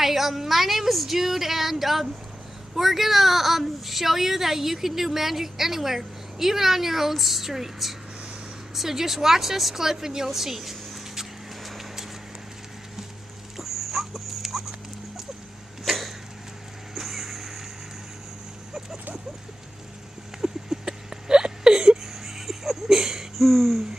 Hi, um, my name is Jude, and um, we're gonna um, show you that you can do magic anywhere, even on your own street. So just watch this clip and you'll see.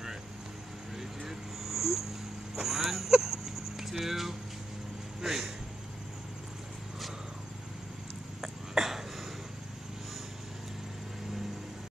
Alright. Ready, Jude? One, two, three.